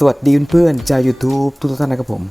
สวัสดีเพื่อนๆชาว YouTube ทุกท่านนะครับผม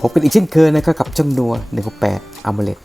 พบกันอีกเช่นเคยนะครับกับช่องนัว168อมเลต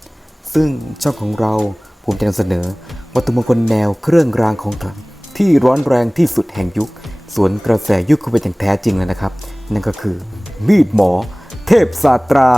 ซึ่งช่องของเราภูมิใจนำเสนอ วัตถุมงคลแนวเครื่องรางของขลังที่ร้อนแรงที่สุดแห่งยุค สวนกระแสยุคเข้าไปอย่างแท้จริงเลยนะครับ นั่นก็คือ มีดหมอ เทพศาสตรา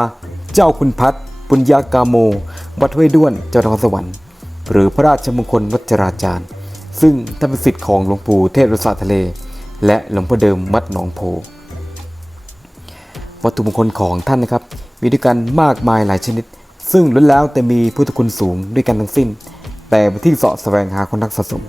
เจ้าคุณพัฒน์ปุญญากาโม วัดห้วยด้วนจังหวัดนครสวรรค์หรือพระราชมงคลวัจราจารย์ ซึ่งท่านเป็นศิษย์ของหลวงปู่เทพรสาทะเล และหลวงพ่อเดิมวัดหนองโพ วัตถุมงคลของท่านนะครับ มีด้วยกันมากมายหลายชนิด ซึ่งล้วนแล้วแต่มีพุทธคุณสูงด้วยกันทั้งสิ้น แต่ที่เสาะแสวงหาคนนักสะสม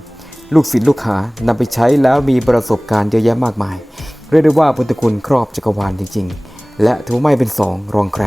ลูกศิษย์ลูกหานำไปใช้แล้วมีประสบการณ์เยอะแยะมากมาย เรียกได้ว่าพุทธคุณครอบจักรวาลจริง ๆ และถือว่าไม่เป็นสองรองใคร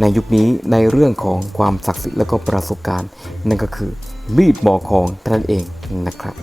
ในยุคนี้ในเรื่องของความศักดิ์สิทธิ์และก็ประสบการณ์ นั่นก็คือมีดหมอของท่านเองนะครับ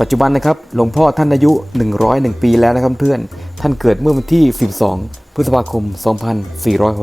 ปัจจุบันนะครับหลวงพ่อท่านอายุ 101 ปีแล้วนะครับเพื่อน ท่านเกิดเมื่อวันที่ 12 พฤษภาคม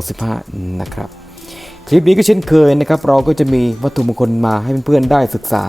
2465 นะครับ คลิปนี้ก็เช่นเคยนะครับ เราก็จะมีวัตถุมงคลมาให้เพื่อนๆได้ศึกษา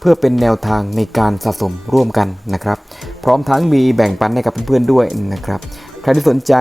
เพื่อเป็นแนวทางในการสะสมร่วมกันนะครับ พร้อมทั้งมีแบ่งปันให้กับเพื่อนๆด้วยนะครับ ใครที่สนใจ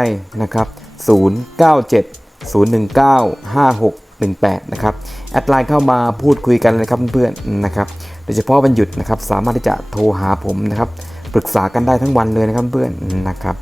นะครับ 09701956 18นะครับแอดไลน์เข้ามาพูดคุยกันเลยครับเพื่อนๆนะครับโดยเฉพาะวันหยุดนะครับสามารถที่จะโทรหาผมนะครับปรึกษากันได้ทั้งวันเลยนะครับเพื่อนนะครับ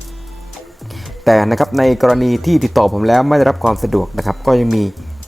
แต่นะครับในกรณีที่ติดต่อผมแล้วไม่ได้รับความสะดวกนะครับก็ยังมี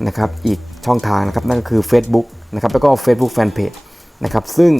นะครับอีกช่องทางนะครับนั่นก็คือ Facebook นะครับแล้วก็ Facebook Fanpage นะครับซึ่ง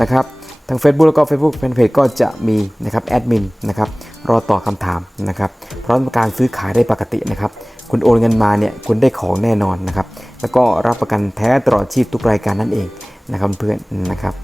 นะครับทั้ง Facebook แล้วก็ Facebook Fanpage ก็จะมีนะครับแอดมินนะครับรอตอบคำถามนะครับเพราะการซื้อขายได้ปกตินะครับ คุณโอนเงินมาเนี่ยคุณได้ของแน่นอนนะครับ แล้วก็รับประกันแท้ตลอดชีพทุกรายการนั่นเองนะครับเพื่อนนะครับ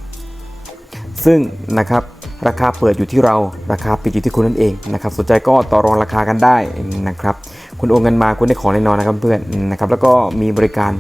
ซึ่งนะครับราคาเปิดอยู่ที่เราราคาปิดอยู่ที่คุณนั่นเองนะครับสนใจก็ต่อรองราคากันได้นะครับคุณโอนเงินมาคุณได้ของแน่นอนนะครับเพื่อนนะครับแล้วก็มีบริการ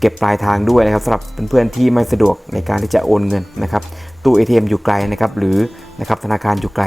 เก็บปลายทางด้วยนะครับสำหรับเพื่อนๆที่ไม่สะดวกในการที่จะโอนเงินนะครับตู้ ATM อยู่ไกลนะครับหรือนะครับธนาคารอยู่ไกล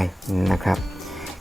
นะครับ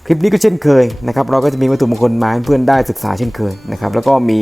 คลิปนี้ก็เช่นเคยนะครับเราก็จะมีวัตถุมงคลมาให้เพื่อนได้ศึกษาเช่นเคยนะครับแล้วก็มี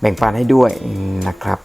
แบ่งปันให้ด้วยนะครับ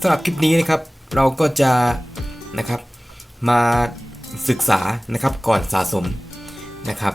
สำหรับคลิปนี้นะครับเราก็จะนะครับมาศึกษานะครับก่อนสะสมนะครับ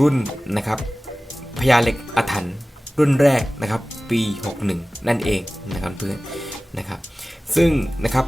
รุ่นนะครับพญาเหล็กอาถรรพ์รุ่นแรกนะครับปี 61 นั่นเองนะครับเพื่อนนะครับซึ่งนะครับ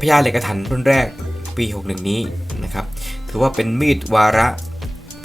พญาเหล็กอาถรรพ์รุ่นแรกปี 61 นี้นะครับ ถือว่าเป็นมีดวาระ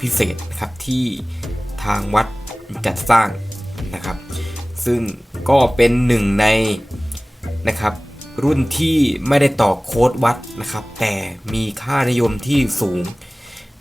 พิเศษนะครับที่ทางวัดจัดสร้างนะครับ ซึ่งก็เป็นหนึ่งในนะครับรุ่นที่ไม่ได้ต่อโค้ดวัดนะครับ แต่มีค่านิยมที่สูง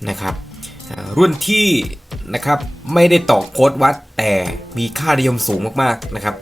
นะครับ รุ่นที่นะครับไม่ได้ต่อโค้ดวัด แต่มีค่านิยมสูงมากๆนะครับ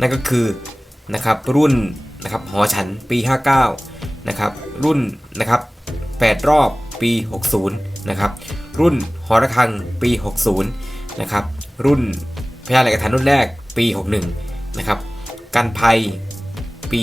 นั่นก็คือนะครับรุ่นนะครับหอฉันปี 59นะครับรุ่นนะครับ8รอบ ปี 60 นะครับ รุ่นหอระฆังปี 60 นะครับ รุ่นพญาเหล็กฐานรุ่นแรกปี 61 นะครับ กันภัยปี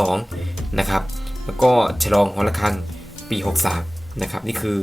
62 นะครับ แล้วก็ฉลองหอระฆังปี 63 นะครับ นี่คือ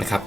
นะครับ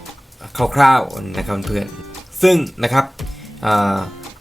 คร่าวๆนะครับเพื่อนๆซึ่งนะครับอ่า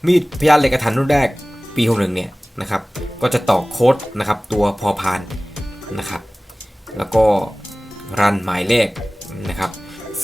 มีดพยานเหล็กกระถันรุ่นแรกปี 61 เนี่ยนะครับ ก็จะต่อโค้ดนะครับตัวพอพานนะครับ แล้วก็ รันหมายเลขนะครับ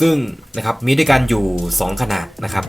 ซึ่งนะครับมีด้วยกันอยู่ 2 ขนาดนะครับ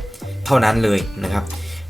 เท่านั้นเลยนะครับ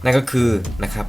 นั่นก็คือนะครับ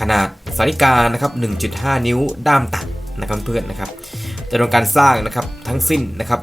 ขนาดสาริกานะครับ 1.5 นิ้วด้ามตัดนะครับเพื่อนนะครับจำนวนการสร้างนะครับทั้งสิ้นนะครับ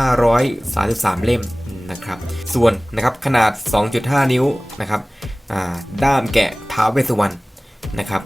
1,533 เล่มนะครับ ส่วนนะครับขนาด 2.5 นิ้วนะครับด้ามแกะท้าเวสุวรรณนะครับ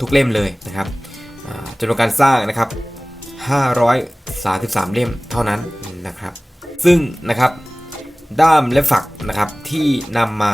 ทุกเล่มเลยนะครับจำนวนการสร้างนะครับ 533 เล่มเท่านั้นนะครับ ซึ่งนะครับด้ามและฝักนะครับที่นำมา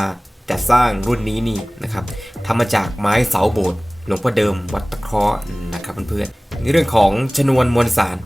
จัดสร้างรุ่นนี้นี่นะครับทำมาจากไม้เสาโบสถ์หลวงพ่อเดิมวัดตะเคราะห์นะครับเพื่อนๆในเรื่องของชนวนมวลสาร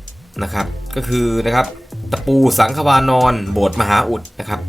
นะครับ ก็คือนะครับตะปูสังขวานอนโบสถ์มหาอุดนะครับ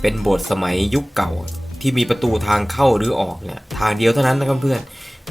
เป็นโบสถ์สมัยยุคเก่าที่มีประตูทางเข้าหรือออกเนี่ยทางเดียวเท่านั้นนะครับเพื่อน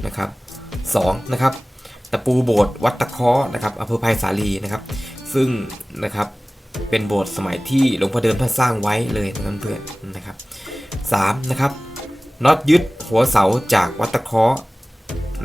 นะครับสองนะครับ ตะปูโบสถ์วัดตะเคาะนะครับอำเภอไผ่สาลีนะครับ ซึ่งนะครับเป็นโบสถ์สมัยที่หลวงพ่อเดิมท่านสร้างไว้เลยนะครับเพื่อนนะครับสามนะครับน็อตยึดหัวเสาจากวัดตะเคาะ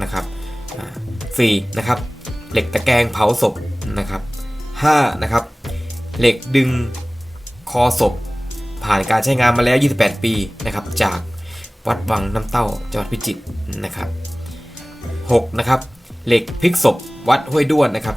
นะครับสี่นะครับเหล็กตะแกรงเผาศพนะครับห้านะครับเหล็กดึงคอศพ ผ่านการใช้งานมาแล้ว 28 ปีนะครับจากวัดวังน้ำเต้าจังหวัดพิจิตรนะครับ 6. นะครับ เหล็กพลิกศพวัดห้วยด้วนนะครับ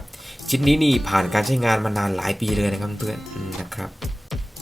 ชิ้นนี้นี่ผ่านการใช้งานมานานหลายปีเลยนะครับเพื่อนนะครับ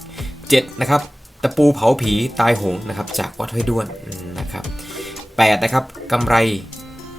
7. นะครับตะปูเผาผีตายโหงนะครับจากวัดห้วยด้วนนะครับ 8. นะครับกำไร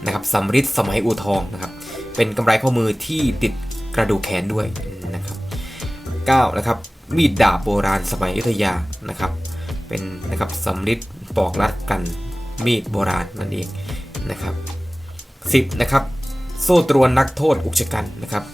นะครับสำริดสมัยอู่ทองนะครับเป็นกำไรข้อมือที่ติดกระดูกแขนด้วยนะครับ 9. นะครับมีดดาบโบราณสมัยอยุธยานะครับเป็นนะครับสำริดปอกรัดกันมีดโบราณนั่นเองนะครับ 10. นะครับ ซ่ตรวนนักโทษอุกชะกันนะครับ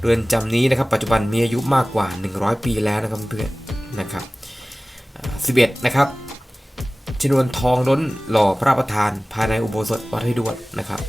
เรือนจำนี้นะครับปัจจุบันมีอายุมากกว่า 100 ปีแล้วนะครับเพื่อนนะครับอ่า11นะครับชนวนทองล้นหล่อพระประธาน ภายในอุโบสถวัดห้วยด้วนนะครับ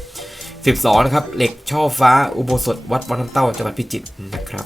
12นะครับเหล็กช่อฟ้าอุโบสถวัดวัดน้ำเต้าจังหวัดพิจิตรนะครับ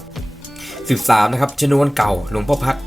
13นะครับชนวนเก่าหลวงพ่อพัด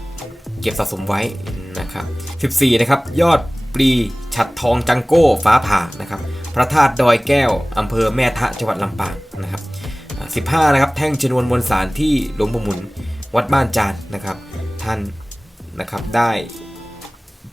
เก็บสะสมไว้นะครับ14นะครับยอดปลีฉัดทองจังโก้ฟ้าผ่านะครับ พระธาตุดอยแก้วอำเภอแม่ทะจังหวัดลำปางนะครับ15นะครับแท่งชนวนมวลสารที่หลวงปู่หมุนวัดบ้านจานนะครับ ท่านนะครับได้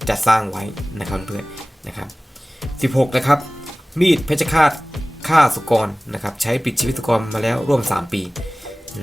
จัดสร้างไว้นะครับเพื่อนนะครับ16นะครับมีดเพชรฆาตฆ่าสุกรนะครับใช้ปิดชีวิตสุกรมาแล้วร่วม 3 ปี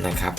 นะครับ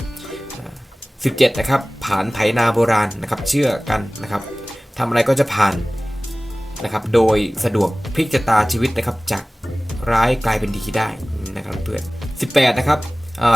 17นะครับผ่านไถนาโบราณนะครับเชื่อกันนะครับทำอะไรก็จะผ่าน นะครับโดยสะดวกพลิกชะตาชีวิตนะครับจากร้ายกลายเป็นดีได้นะครับเพื่อน18 นะครับ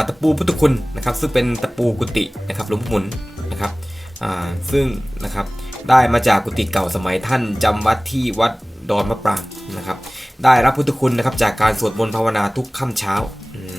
ตะปูพุทธคุณนะครับซึ่งเป็นตะปูกุฏินะครับหลวงหมุนนะครับซึ่งนะครับได้มาจากกุฏิเก่าสมัยท่านจำวัดที่วัดดอนมะปรางนะครับได้รับพุทธคุณนะครับจากการสวดมนต์ภาวนาทุกค่ำเช้า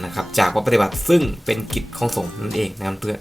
นะครับจากวัดปฏิบัติซึ่งเป็นกิจของสงฆ์นั่นเองนะครับเพื่อน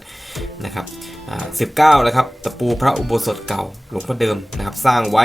นะครับอ่า19นะครับตะปูพระอุโบสถเก่าหลวงพ่อเดิมนะครับสร้างไว้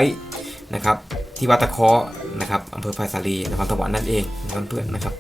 นะครับที่วัดตะเคาะนะครับอำเภอไผ่สาลีนครสวรรค์นั่นเองนะครับเพื่อนนะครับ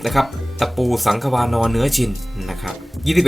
20 นะครับตะปูสังฆวานอนเนื้อชินนะครับ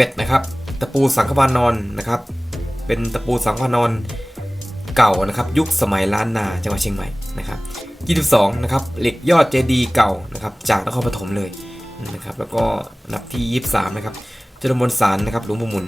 21 นะครับตะปูสังฆวานอนนะครับ เป็นตะปูสังฆวานอนเก่านะครับ ยุคสมัยล้านนาจังหวัดเชียงใหม่นะครับ22 นะครับเหล็กยอดเจดีย์เก่านะครับจากนครปฐมเลยนะครับแล้วก็อันดับที่ 23 นะครับจรมนสารนะครับหลวงปู่หมุน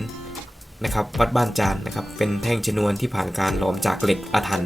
นะครับวัดบ้านจานนะครับเป็นแท่งชนวนที่ผ่านการหลอมจากเหล็กอาถรร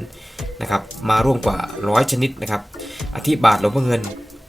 นะครับมาร่วมกว่าร้อยชนิดนะครับอธิบาทหลวงพ่อเงิน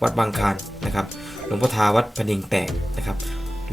วัดบางคารนะครับหลวงพ่อทาวัดพนิงแตกนะครับ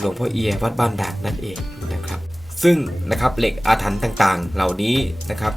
หลวงพ่อเอียวัดบ้านด่านนั่นเองนะครับซึ่งนะครับเหล็กอาถรรพ์ต่างๆ เหล่านี้นะครับ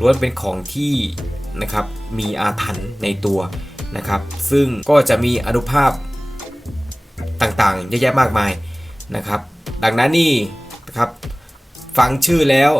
ล้วนเป็นของที่นะครับมีอาถรรพ์ในตัวนะครับซึ่งก็จะมีอนุภาพต่างๆ เยอะแยะมากมายนะครับดังนั้นนี่นะครับ ฟังชื่อแล้ว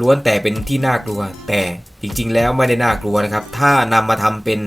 ล้วนแต่เป็นที่น่ากลัว แต่จริงๆ แล้วไม่ได้น่ากลัวนะครับ ถ้านำมาทำเป็น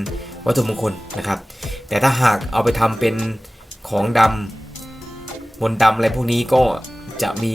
วัตถุมงคลนะครับ แต่ถ้าหากเอาไปทำเป็นของดำมนต์ดำอะไรพวกนี้ก็จะมี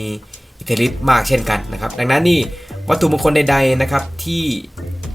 อิทธิฤทธิ์มากเช่นกันนะครับ ดังนั้นนี่วัตถุมงคลใดๆนะครับที่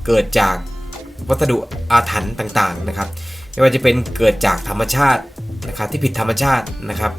เกิดจากวัสดุอาถรรพ์ต่างๆนะครับ ไม่ว่าจะเป็นเกิดจากธรรมชาตินะครับที่ผิดธรรมชาตินะครับ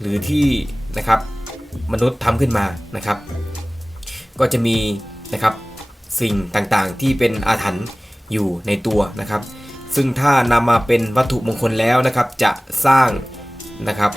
หรือที่นะครับ มนุษย์ทำขึ้นมานะครับ ก็จะมีนะครับสิ่งต่างๆที่เป็นอาถรรพ์อยู่ในตัวนะครับ ซึ่งถ้านำมาเป็นวัตถุมงคลแล้วนะครับ จะสร้างนะครับ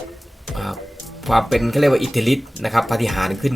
ความเป็นเขาเรียกว่าอิทธิฤทธิ์นะครับปาฏิหาริย์ขึ้น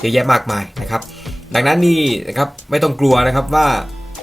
เยอะแยะมากมายนะครับ ดังนั้นนี่นะครับไม่ต้องกลัวนะครับว่า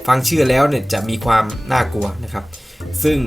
ฟังชื่อแล้วเนี่ยจะมีความน่ากลัวนะครับ ซึ่ง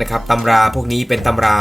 นะครับตำราพวกนี้เป็นตำรา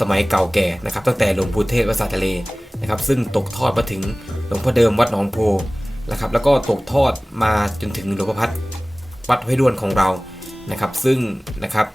สมัยเก่าแก่นะครับตั้งแต่หลวงปู่เทศวัดสาทะเลนะครับซึ่งตกทอดมาถึงหลวงพ่อเดิมวัดหนองโพนะครับแล้วก็ตกทอดมาจนถึงหลวงพ่อพัดวัดห้วยด้วนของเรานะครับ ซึ่งนะครับ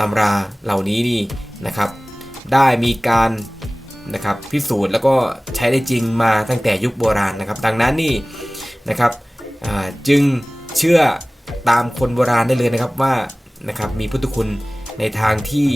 ตำราเหล่านี้นี่นะครับ ได้มีการนะครับพิสูจน์แล้วก็ใช้ได้จริงมาตั้งแต่ยุคโบราณนะครับ ดังนั้นนี่นะครับจึงเชื่อตามคนโบราณได้เลยนะครับว่านะครับมีพุทธคุณในทางที่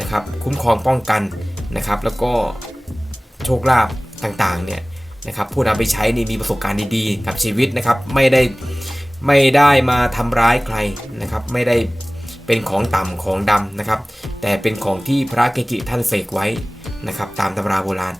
นะครับคุ้มครองป้องกันนะครับแล้วก็โชคลาภต่างๆเนี่ยนะครับผู้นำไปใช้นี่มีประสบการณ์ดีๆ กับชีวิตนะครับไม่ได้ไม่ได้มาทำร้ายใครนะครับไม่ได้เป็นของต่ำของดำนะครับแต่เป็นของที่พระเกจิท่านเสกไว้นะครับตามตำราโบราณ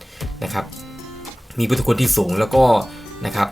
นะครับมีพุทธคุณที่สูงแล้วก็นะครับ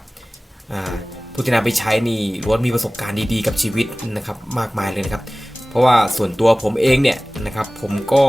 ผู้ที่นำไปใช้นี่ล้วนมีประสบการณ์ดีๆ กับชีวิตนะครับมากมายเลยนะครับ เพราะว่าส่วนตัวผมเองเนี่ยนะครับผมก็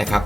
นะครับ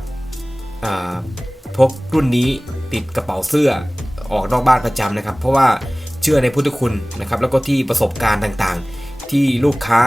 พกรุ่นนี้ติดกระเป๋าเสื้อออกนอกบ้านประจำนะครับ เพราะว่าเชื่อในพุทธคุณนะครับ แล้วก็ที่ประสบการณ์ต่างๆ ที่ลูกค้า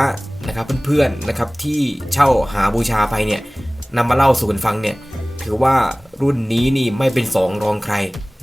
นะครับเพื่อนๆนะครับที่เช่าหาบูชาไปเนี่ยนำมาเล่าสู่กันฟังเนี่ยถือว่ารุ่นนี้นี่ไม่เป็นสองรองใคร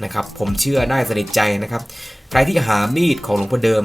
นะครับ ผมเชื่อได้สนิทใจนะครับ ใครที่หามีดของหลวงพ่อเดิม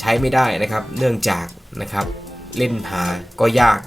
ใช้ไม่ได้นะครับ เนื่องจากนะครับ เล่นหาก็ยาก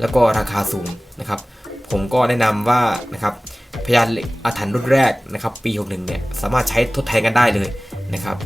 แล้วก็ราคาสูงนะครับ ผมก็แนะนำว่านะครับพยานอาถรรพ์รุ่นแรกนะครับ ปี 61 เนี่ยสามารถใช้ทดแทนกันได้เลยนะครับ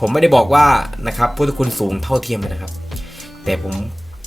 ผมไม่ได้บอกว่านะครับพุทธคุณสูงเท่าเทียมนนะครับ แต่ผม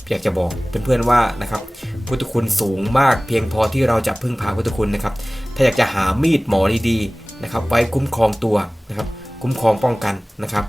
อยากจะบอกเพื่อนๆว่านะครับพุทธคุณสูงมากเพียงพอที่เราจะพึ่งพาพุทธคุณนะครับ ถ้าอยากจะหามีดหมอดีๆนะครับ ไว้คุ้มครองตัวนะครับ คุ้มครองป้องกันนะครับ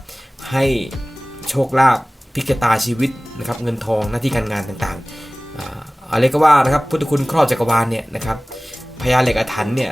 ให้โชคลาภ พิกตาชีวิตนะครับเงินทองหน้าที่การงานต่างๆอะไรก็ว่านะครับพุทธคุณครอบจักรวาลเนี่ยนะครับพญาเหล็กอาถรรพ์เนี่ย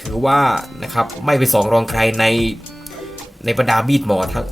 ถือว่านะครับไม่เป็นสองรองใครในในบรรดามีดหมอทั้ง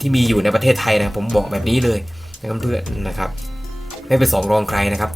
ที่มีอยู่ในประเทศไทยนะครับผมบอกแบบนี้เลยนะครับเพื่อนนะครับไม่เป็นสองรองใครนะครับ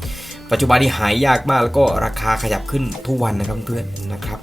ปัจจุบันนี้หายยากมากแล้วก็ราคาขยับขึ้นทุกวันนะครับเพื่อนนะครับ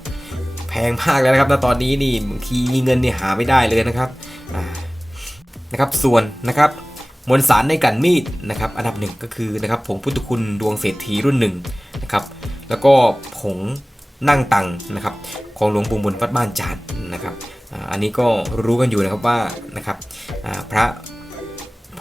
แพงมากแล้วนะครับณตอนนี้นี่บางทีเงินเนี่ยหาไม่ได้เลยนะครับอ่า นะครับส่วนนะครับมวลสารในกลั่นมีดนะครับอันดับหนึ่งก็คือนะครับผงพุทธคุณดวงเศรษฐีรุ่นหนึ่งนะครับแล้วก็ผงนั่งตังนะครับของหลวงปู่บุญวัดบ้านจานนะครับอันนี้ก็รู้กันอยู่นะครับว่านะครับพระ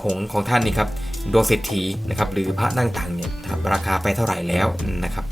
ผงของท่านนี่ครับดวงเศรษฐีนะครับหรือพระนั่งตังเนี่ยรราคาไปเท่าไหร่แล้วนะครับ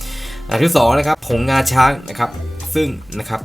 อันที่สองนะครับผงงาช้างนะครับซึ่งนะครับ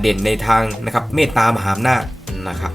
เด่นในทางนะครับเมตตามหาอำนาจนะครับ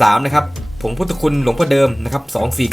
สามนะครับ ผงพุทธคุณหลวงพ่อเดิมนะครับ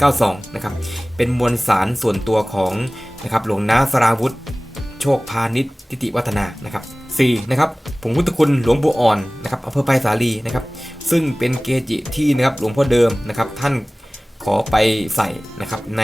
2492นะครับเป็นมวลสารส่วนตัวของนะครับหลวงนาสราวุธโชคพาณิชย์ทิติวัฒนานะครับสี่นะครับผงพุทธคุณหลวงปู่อ่อนนะครับอำเภอไผ่สาลีนะครับซึ่งเป็นเกจิที่นะครับหลวงพ่อเดิมนะครับท่านขอไปใส่นะครับใน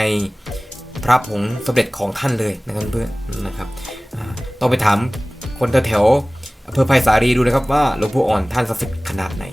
พระผงสมเด็จของท่านเลยนะครับเพื่อนนะครับต้องไปถามคนแถวๆอำเภอไผ่สาลีดูนะครับว่าหลวงพ่ออ่อนท่านศักดิ์สิทธิ์ขนาดไหน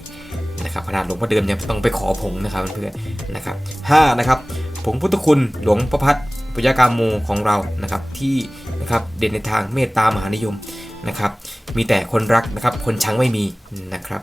นะครับขนาดหลวงพ่อเดิมยังต้องไปขอผงนะครับเพื่อนๆนะครับห้านะครับผงพุทธคุณหลวงพระพัฒน์ปุญญากามโมของเรานะครับที่นะครับเด่นในทางเมตตามหานิยมนะครับมีแต่คนรักนะครับคนชังไม่มีนะครับ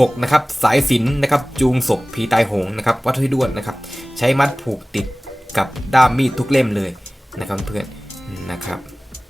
หกนะครับสายสิญจนนะครับจูงศพผีตายโหงนะครับวัดห้วยด้วนนะครับใช้มัดผูกติดกับด้ามมีดทุกเล่มเลยนะครับเพื่อนนะครับ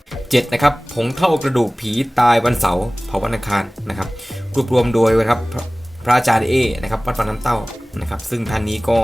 7นะครับผงเท่ากระดูกผีตายวันเสาร์เผาวันอังคารนะครับรวบรวมโดยนะครับ พระอาจารย์เอนะครับวัดปานน้ำเต้านะครับ ซึ่งท่านนี้ก็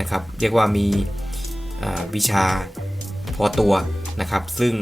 นะครับเรียกว่ามีวิชาพอตัวนะครับ ซึ่ง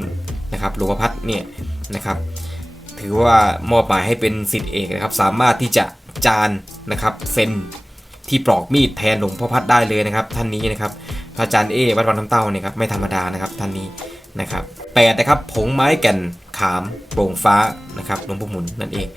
นะครับหลวงพ่อพัดเนี่ยนะครับถือว่ามอบหมายให้เป็นสิทธิเอกนะครับ สามารถที่จะจานนะครับเซนที่ปลอกมีดแทนหลวงพ่อพัดได้เลยนะครับ ท่านนี้นะครับพระอาจารย์เอวัดปานน้ำเต้าเนี่ยครับไม่ธรรมดานะครับท่านนี้นะครับ8นะครับผงไม้แก่นขามโปร่งฟ้านะครับหลวงพ่อหมุนนั่นเอง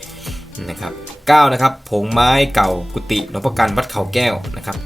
นะครับ 9นะครับผงไม้เก่ากุฏิหลวงพ่อกันวัดเขาแก้วนะครับ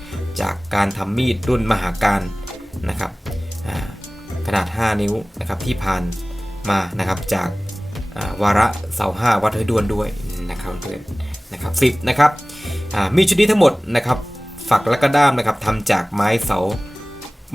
จากการทำมีดรุ่นมหาการนะครับขนาด 5 นิ้วนะครับที่ผ่านมานะครับจากาวาระเสาห้าวัดห้วยดวนด้วยนะครับเพื่อนนะครับ10นะครับมีชุดนี้ทั้งหมดนะครับฝักและก็ด้ามนะครับทำจากไม้เสา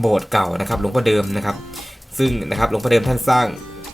โบสถ์เก่านะครับหลวงพ่อเดิมนะครับ ซึ่งนะครับหลวงพ่อเดิมท่านสร้าง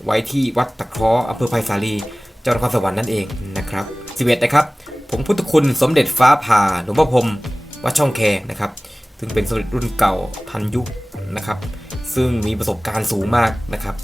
ไว้ที่วัดตะเคราะห์อำเภอไผ่สาลีจังหวัดนครสวรรค์นั่นเองนะครับ 11 นะครับผงพุทธคุณสมเด็จฟ้าผ่าหลวงพ่อพรมวัดช่องแคนะครับ ซึ่งเป็นสมเด็จรุ่นเก่าทันยุคนะครับ ซึ่งมีประสบการณ์สูงมากนะครับ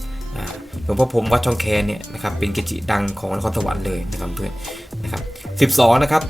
หลวงพ่อพรมวัดช่องแคเนี่ยนะครับเป็นเกจิดังของนครสวรรค์เลยนะครับเพื่อนนะครับ12นะครับ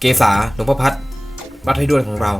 เกษาหลวงพ่อพัดวัดให้ด้วยของเรา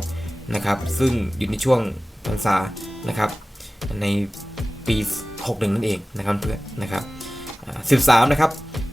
นะครับ ซึ่งอยู่ในช่วงพรรษานะครับ ในปี 61 นั่นเองนะครับเพื่อนนะครับอ่า13 นะครับ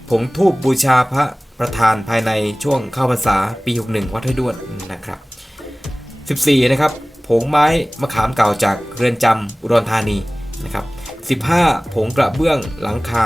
ผงทูบบูชาพระประธานภายในช่วงเข้าพรรษาปี 61 วัดห้วยด้วนนะครับ 14 นะครับ ผงไม้มะขามเก่าจากเรือนจำอุดรธานีนะครับ 15 ผงกระเบื้องหลังคา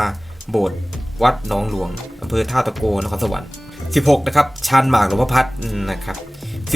โบสถ์วัดหนองหลวงอำเภอท่าตะโกนครสวรรค์ 16 นะครับชานหมากหลวงพ่อพัดนะครับ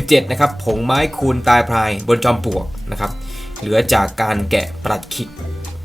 17 นะครับ ผงไม้คูณตายพรายบนจอมปลวกนะครับ เหลือจากการแกะปลัดขิก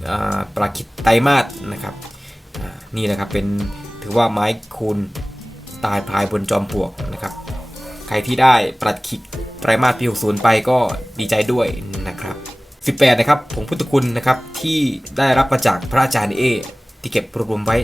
อ่าปลัดขิกไตรมาสนะครับนี่นะครับเป็น ถือว่าไม้คูณตายพายบนจอมปลวกนะครับ ใครที่ได้ปลัดขิกไตรมาสปี 60 ไปก็ดีใจด้วยนะครับ 18 นะครับผงพุทธคุณนะครับที่ได้รับมาจากพระอาจารย์เอ ที่เก็บรวบรวมไว้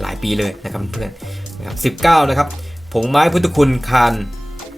หลายปีเลยนะครับเพื่อนนะครับ19 นะครับผงไม้พุทธคุณคาน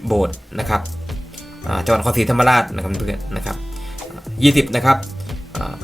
โบสถ์นะครับจังหวัดนครศรีธรรมราชนะครับเพื่อนนะครับอ่า20 นะครับ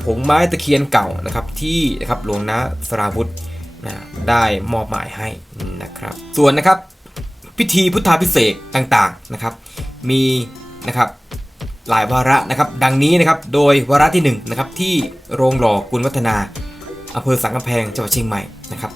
ผงไม้ตะเคียนเก่านะครับที่นะครับหลวงนาสราวุธ นะได้มอบหมายให้นะครับ ส่วนนะครับพิธีพุทธาพิเศษต่างๆนะครับ มีนะครับหลายวาระนะครับ ดังนี้นะครับโดยวาระที่1นะครับที่โรงหล่อกุลวัฒนาอำเภอสังกำแพงจังหวัดเชียงใหม่นะครับ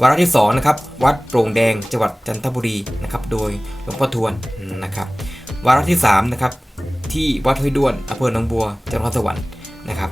วาระที่2นะครับวัดโปร่งแดงจังหวัดจันทบุรีนะครับโดยหลวงพ่อทวนนะครับวาระที่3นะครับที่วัดห้วยด้วนอำเภอหนองบัวจังหวัดสวรรค์นะครับ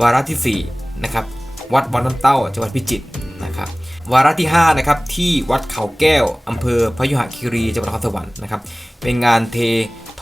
วาระที่4นะครับ วัดวัดน้ำเต้าจังหวัดพิจิตรนะครับวาระที่5นะครับที่วัดเขาแก้วอำเภอพยุหคีรีจังหวัดนครสวรรค์นะครับเป็นงานเท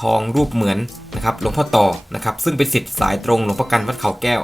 ทองรูปเหมือนนะครับหลวงพ่อต่อนะครับซึ่งเป็นสิทธิ์สายตรงหลวงพ่อกันวัดเขาแก้ว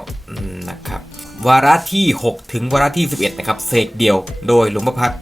นะครับวาระที่ 6 ถึงวาระที่ 11นะครับเสกเดี่ยวโดยหลวงพ่อพัด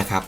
นะครับ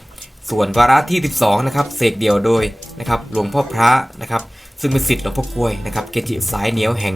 ส่วนวาระที่ 12นะครับเสกเดี่ยวโดยนะครับหลวงพ่อพระนะครับซึ่งเป็นสิทธิ์หลวงพ่อกล้วยนะครับเกจิสายเหนียวแห่ง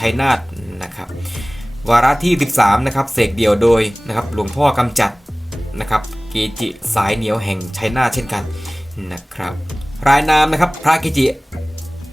ชัยนาทนะครับ วาระที่ 13 นะครับเสกเดี่ยวโดยนะครับหลวงพ่อกำจัดนะครับเกจิสายเหนียวแห่งชัยนาเช่นกันนะครับรายนามนะครับพระเกจิ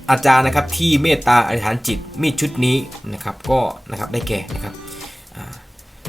อาจารย์นะครับที่เมตตาอธิษฐานจิตมีดชุดนี้นะครับก็นะครับได้แก่นะครับ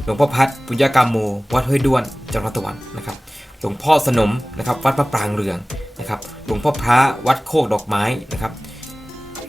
หลวงพ่อพัดปุญญากรรมโมวัดห้วยด้วนจังหวัดตะวันนะครับหลวงพ่อสนมนะครับวัดพระปรางเรืองนะครับหลวงพ่อพระวัดโคกดอกไม้นะครับ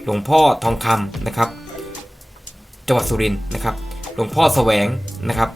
หลวงพ่อทองคำนะครับจังหวัดสุรินทร์นะครับ ลวงพ่อแสวงนะครับ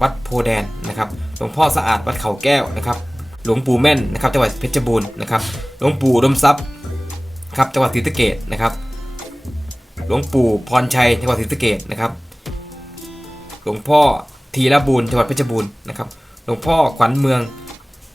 วัดโพแดนนะครับ หลวงพ่อสะอาดวัดเขาแก้วนะครับ หลวงปู่แม่นนะครับจังหวัดเพชรบูรณ์นะครับ หลวงปู่ดมทรัพย์ครับจังหวัดศรีสะเกษนะครับ หลวงปู่พรชัยจังหวัดศรีสะเกษนะครับ หลวงพ่อทีระบูรณ์จังหวัดเพชรบูรณ์นะครับ หลวงพ่อขวัญเมือง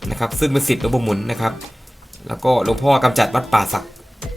นะครับ ซึ่งเป็นศิษย์หลวงปู่หมุนนะครับ แล้วก็หลวงพ่อกำจัดวัดป่าศักดิ์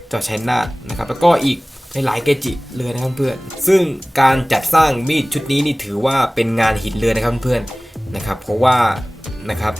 จังหวัดชัยนาทนะครับ แล้วก็อีก ในหลายเกจิเลยนะครับเพื่อน ซึ่งการจัดสร้างมีดชุดนี้นี่ถือว่าเป็นงานหินเรือนะครับเพื่อนนะครับ เพราะว่านะครับ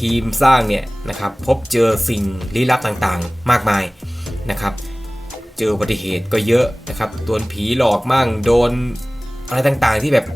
ทีมสร้างเนี่ยนะครับพบเจอสิ่งลี้ลับต่างๆ มากมายนะครับ เจออุบัติเหตุก็เยอะนะครับโดนผีหลอกมั่งโดนอะไรต่างๆที่แบบ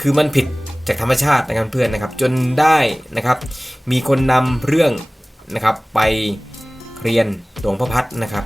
คือมันผิดจากธรรมชาตินะครับเพื่อนนะครับ จนได้นะครับ มีคนนำเรื่องนะครับไปเรียนหลวงพ่อพัดนะครับ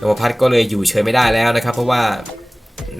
หลวงพ่อพัดก็เลยอยู่เฉยไม่ได้แล้วนะครับ เพราะว่า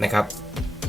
นะครับ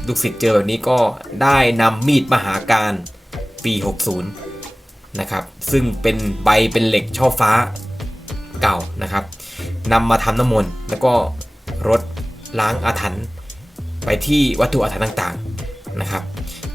ลูกศิษย์เจอแบบนี้ก็ได้นำมีดมหาการปี 60 นะครับ ซึ่งเป็นใบเป็นเหล็กช่อฟ้าเก่านะครับนำมาทำน้ำมนต์แล้วก็รดล้างอาถรรพ์ไปที่วัตถุอาถรรพ์ต่างๆนะครับ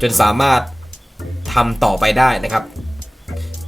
จนสามารถทำต่อไปได้นะครับ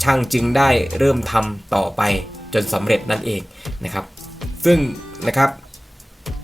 ช่างจึงได้เริ่มทำต่อไปจนสำเร็จนั่นเองนะครับ ซึ่ง นะครับ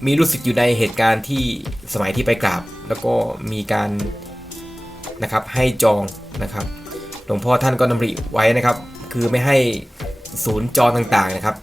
มีรู้สึกอยู่ในเหตุการณ์ที่สมัยที่ไปกราบ แล้วก็มีการนะครับให้จองนะครับหลวงพ่อท่านก็ดำริไว้นะครับ คือไม่ให้ศูนย์จองต่างๆนะครับ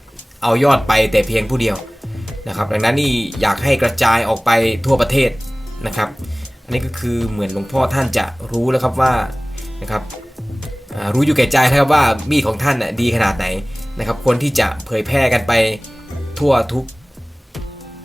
เอายอดไปแต่เพียงผู้เดียวนะครับ ดังนั้นนี่อยากให้กระจายออกไปทั่วประเทศนะครับ อันนี้ก็คือเหมือนหลวงพ่อท่านจะรู้แล้วครับว่านะครับรู้อยู่แก่ใจนะครับว่ามีดของท่านน่ะดีขนาดไหนนะครับควรที่จะเผยแพร่กันไปทั่วทุก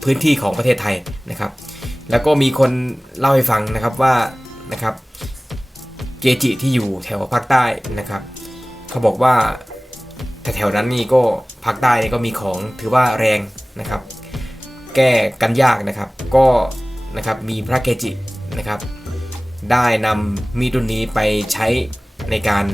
พื้นที่ของประเทศไทยนะครับ แล้วก็มีคนเล่าให้ฟังนะครับว่านะครับเกจิที่อยู่แถวภาคใต้นะครับ เขาบอกว่าแถวๆนั้นนี่ก็ภาคใต้นี่ก็มีของถือว่าแรงนะครับ แก้กันยากนะครับ ก็นะครับมีพระเกจินะครับ ได้นำมีดรุ่นนี้ไปใช้ในการ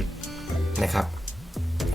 นะครับ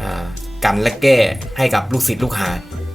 อ่ากันและแก้ให้กับลูกศิษย์ลูกหา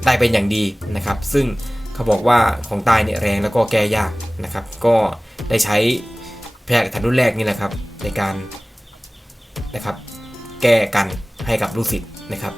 ได้เป็นอย่างดีนะครับ ซึ่ง เขาบอกว่าของใต้เนี่ยแรงแล้วก็แก้ยากนะครับ ก็ได้ใช้แพทย์ทันรุ่นแรกนี่แหละครับ ในการนะครับ แก้กันให้กับลูกศิษย์นะครับ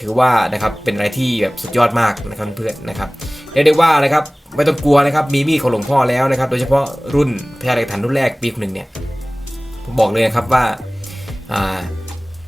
ถือว่านะครับเป็นอะไรที่แบบสุดยอดมากนะครับเพื่อนนะครับเรียกได้ว่านะครับไม่ต้องกลัวนะครับมีมีดของหลวงพ่อแล้วนะครับ โดยเฉพาะรุ่นแพทยาเหล็กฐานรุ่นแรกปีหนึ่งเนี่ยผมบอกเลยนะครับว่า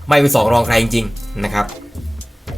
ไม่เป็นสองรองใครจริง ๆนะครับ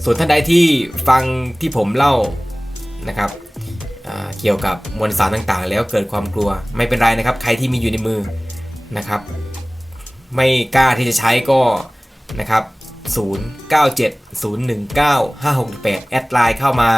ส่วนท่านใดที่ฟังที่ผมเล่านะครับ เกี่ยวกับมวลสารต่างๆ แล้วเกิดความกลัวไม่เป็นไรนะครับ ใครที่มีอยู่ในมือนะครับ ไม่กล้าที่จะใช้ก็นะครับ0970195618แอดไลน์เข้ามา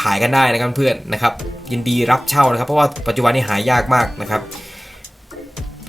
ขายกันได้นะครับเพื่อนนะครับ ยินดีรับเช่านะครับ เพราะว่าปัจจุบันนี้หายากมากนะครับ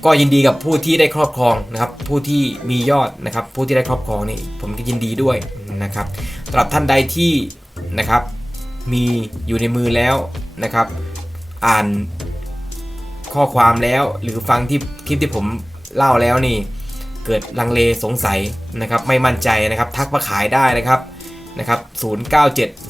ก็ยินดีกับผู้ที่ได้ครอบครองนะครับ ผู้ที่มียอดนะครับ ผู้ที่ได้ครอบครองนี่ผมก็ยินดีด้วยนะครับสำหรับท่านใดที่นะครับ มีอยู่ในมือแล้วนะครับ อ่านข้อความแล้วหรือฟังที่คลิปที่ผมเล่าแล้วนี่ เกิดลังเลสงสัยนะครับ ไม่มั่นใจนะครับ ทักมาขายได้นะครับนะครับ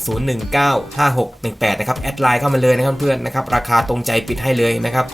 0970195618นะครับแอดไลน์เข้ามาเลยนะครับเพื่อนนะครับ ราคาตรงใจปิดให้เลยนะครับ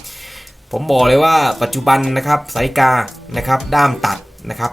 ผมบอกเลยว่าปัจจุบันนะครับสายกานะครับ ด้ามตัดนะครับ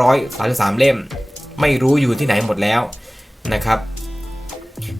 1,533 เล่ม ไม่รู้อยู่ที่ไหนหมดแล้วนะครับ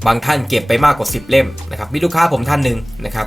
บางท่านเก็บไปมากกว่า 10 เล่มนะครับมีลูกค้าผมท่านหนึ่งนะครับ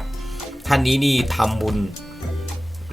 ท่านนี้นี่ทำบุญ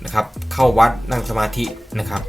นะครับเข้าวัดนั่งสมาธินะครับ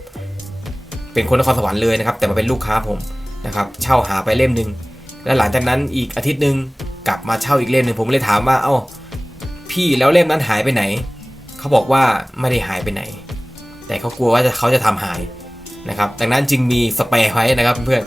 เป็นคนนครสวรรค์เลยนะครับ แต่มาเป็นลูกค้าผมนะครับเช่าหาไปเล่มหนึ่งแล้วหลังจากนั้นอีกอาทิตย์หนึ่งกลับมาเช่าอีกเล่มหนึ่งผมเลยถามว่าเอ้าพี่แล้วเล่มนั้นหายไปไหน เขาบอกว่าไม่ได้หายไปไหน แต่เขากลัวว่าจะเขาจะทำหายนะครับดังนั้นจึงมีสเปรย์ไว้นะครับเพื่อน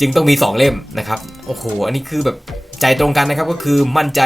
จึงต้องมี 2 เล่มนะครับโอ้โหอันนี้คือแบบ ใจตรงกันนะครับก็คือมั่นใจ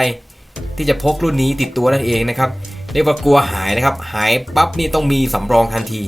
ที่จะพกรุ่นนี้ติดตัวนั่นเองนะครับเรียกว่ากลัวหายนะครับ หายปั๊บนี่ต้องมีสำรองทันที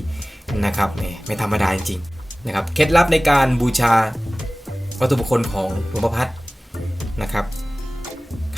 นะครับไม่ธรรมดาจริงๆนะครับเคล็ดลับในการบูชาวัตถุมงคลของหลวงพ่อพัดนะครับ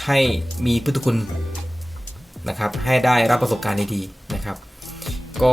ให้มีพุทธคุณนะครับให้ได้รับประสบการณ์ดีๆนะครับ ก็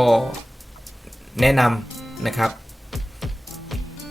แนะนำนะครับ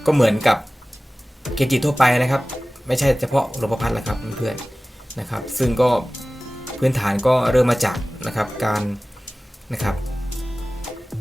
ก็เหมือนกับเกจิทั่วไปนะครับ ไม่ใช่เฉพาะหลวงพ่อพัดแหละครับเพื่อนๆนะครับ ซึ่งก็พื้นฐานก็เริ่มมาจากนะครับการนะครับ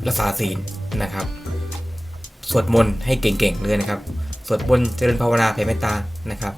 รักษาศีลนะครับ สวดมนต์ให้เก่งๆเลยนะครับ สวดมนต์เจริญภาวนาแผ่เมตตานะครับ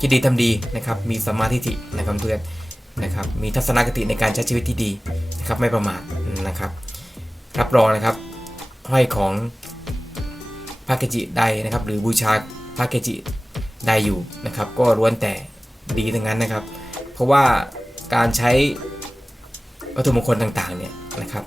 คิดดีทำดีนะครับ มีสมมาธิฐินะครับเพื่อนนะครับ มีทัศนคติในการใช้ชีวิตที่ดีนะครับ ไม่ประมาทนะครับ รับรองนะครับห้อยของพระเกจิใดนะครับ หรือบูชาพระเกจิ ใดอยู่นะครับ ก็ล้วนแต่ดีทั้งนั้นนะครับ เพราะว่าการใช้วัตถุมงคลต่างๆเนี่ยนะครับ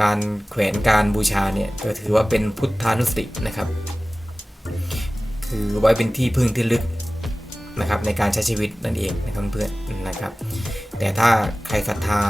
การแขวนการบูชาเนี่ยก็ถือว่าเป็นพุทธานุสตินะครับ คือไว้เป็นที่พึ่งที่ลึกนะครับในการใช้ชีวิตนั่นเองนะครับเพื่อนนะครับ แต่ถ้าใครศรัทธา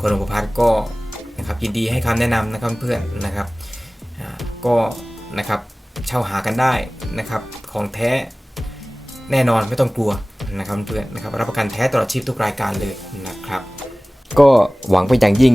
คนหลวงพ่อพัดก็นะครับยินดีให้คำแนะนำนะครับเพื่อนนะครับก็นะครับเช่าหากันได้ นะครับของแท้แน่นอนไม่ต้องกลัวนะครับเพื่อนนะครับรับประกันแท้ตลอดชีพทุกรายการเลยนะครับ ก็หวังเป็นอย่างยิ่ง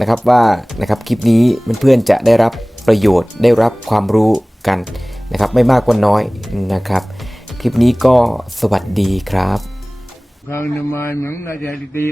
นะครับว่านะครับคลิปนี้เพื่อนๆจะได้รับประโยชน์ได้รับความรู้กันนะครับ ไม่มากก็น้อยนะครับ คลิปนี้ก็สวัสดีครับครั้งนมาหนังนาจาริติ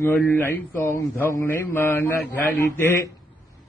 เงินไหลกองทองไหลมานาจาริติ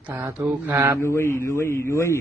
สาธุครับรวยรวยรวย